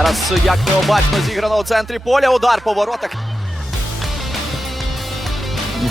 Зараз як необачно зіграно у центрі поля. Удар по воротах.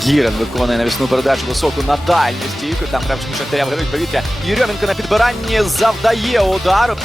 Гірен виконує навісну передачу високу на дальню стійку. Там Кравченко Шахтаря вграють повітря. Єрьоменко на підбиранні завдає удар.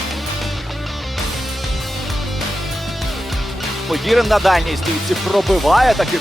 Гірен на дальній стійці пробиває таки.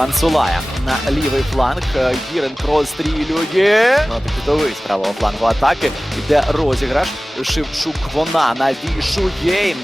Панцулая на лівий фланг. Е, Гірен прострілює. Ну, підовий з правого флангу атаки. Іде розіграш. Шевчук вона навішує.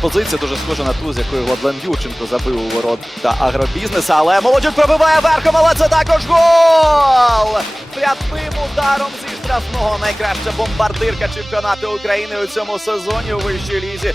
Позиція дуже схожа на ту, з якою Владлен Юрченко забив у ворот та агробізнеса. Але Молодюк пробиває верхом, але це також гол! Прямим ударом зі штрафного найкраща бомбардирка чемпіонату України у цьому сезоні у вищій лізі.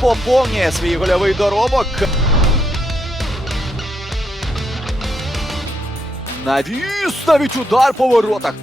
Поповнює свій гольовий доробок. Навіс навіть удар по воротах.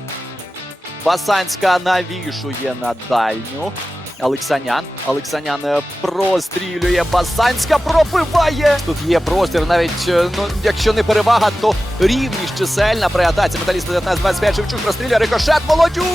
Басанська навішує на дальню. Олексанян. Олексанян е, прострілює. Басанська пробиває. Тут є простір, навіть е, ну, якщо не перевага, то рівність чисельна при атаці. Металіст 19-25. Шевчук прострілює. Рикошет. Молодюк.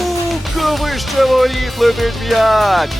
Вище воріт летить м'яч.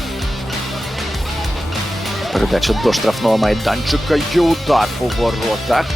Передача до штрафного майданчика. Є удар по воротах.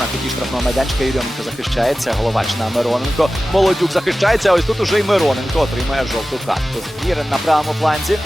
На ході штрафного майданчика Єрьоменко захищається. Головач на Мироненко. Молодюк захищається. Ось тут уже і Мироненко отримує жовту картку. Гірен на правому фланзі.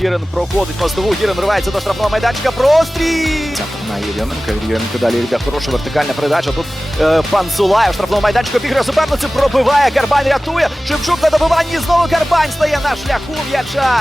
Гірен проходить мостову. Гірен ривається до штрафного майданчика. Простріл! Центр на Єрьоменка. Від далі йде хороша вертикальна передача. Тут е, пан Сулаєв в штрафному майданчику обіграє суперницю. Пробиває. Карбань рятує. Шевчук на добиванні. Знову Карбань стає на шляху м'яча.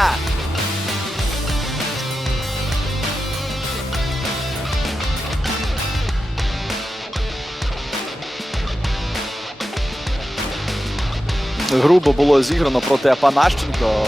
Грубо було зіграно проти Апанащенко.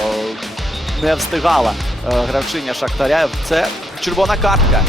Не встигала е, гравчиня Шахтаря. Це червона картка.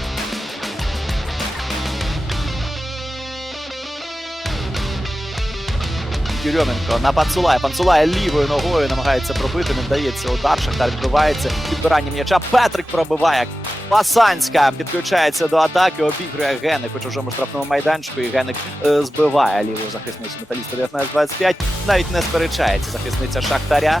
Єрьоменко на Панцулая. Панцулая лівою ногою намагається пробити, не вдається удар. Шахтар відбивається підбирання м'яча. Петрик пробиває. Пасанська підключається до атаки, обігрує Геник у чужому штрафному майданчику. І Геник е, збиває ліву захисницю металіста 19-25. Навіть не сперечається захисниця Шахтаря.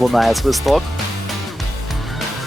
Лунає свисток.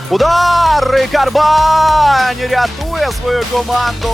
Удар! І Карбань рятує свою команду.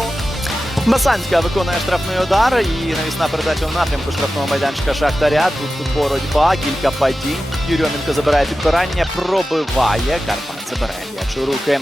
Масанська виконує штрафний удар і навісна передача в напрямку штрафного майданчика Шахтаря. Тут боротьба, кілька падінь. Юрьоменко забирає підбирання, пробиває. Карпан забирає м'яч у руки.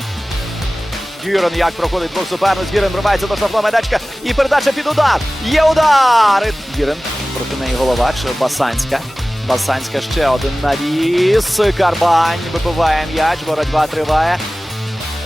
Гірен як проходить двох суперниць. Гірен вривається до штрафного майданчика. І передача під удар. Є удар! Гірен проти неї головач. Басанська. Басанська ще один навіс. Карбань вибиває м'яч. Боротьба триває.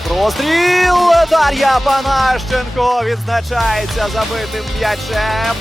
Простріл! Дар'я Панащенко відзначається забитим м'ячем.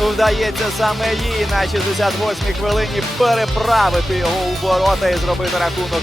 Вдається саме їй на 68-й хвилині переправити його у ворота і зробити рахунок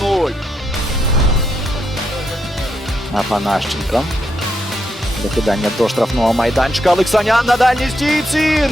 2-0. А Панащенко. Викидання до штрафного майданчика. Олексанян на дальній стійці.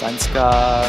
Санська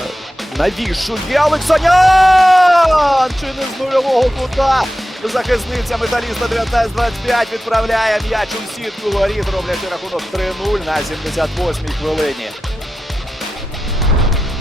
навішує Олексанян! Чи не з нульового кута? Захисниця металіста 19-25 відправляє м'яч у сітку воріт, роблячи рахунок 3-0 на 78-й хвилині.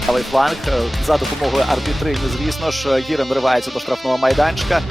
Правий фланг е, за допомогою арбітрині, звісно ж, Гірен вривається до штрафного майданчика.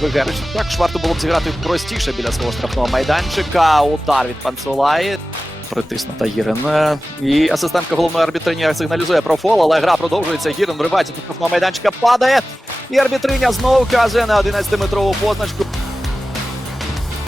Вигерич. Так ж варто було б зіграти простіше біля свого штрафного майданчика. Удар від Панцулаї. Притиснута Гірен. І асистентка головної арбітрині сигналізує про фол, але гра продовжується. Гірен вривається до штрафного майданчика, падає. І арбітриня знову вказує на 11-метрову позначку.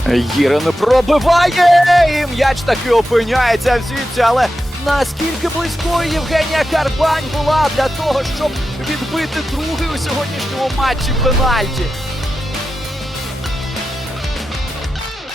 Гірен пробиває! І м'яч таки опиняється в сітці, але наскільки близькою Євгенія Карбань була для того, щоб відбити другий у сьогоднішньому матчі пенальті.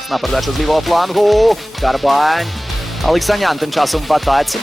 На передачу з лівого флангу. Карбань. Олексанян тим часом в атаці.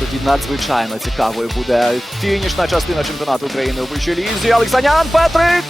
Тоді надзвичайно цікавою буде фінішна частина чемпіонату України у вищій лізі. Олексанян Петрик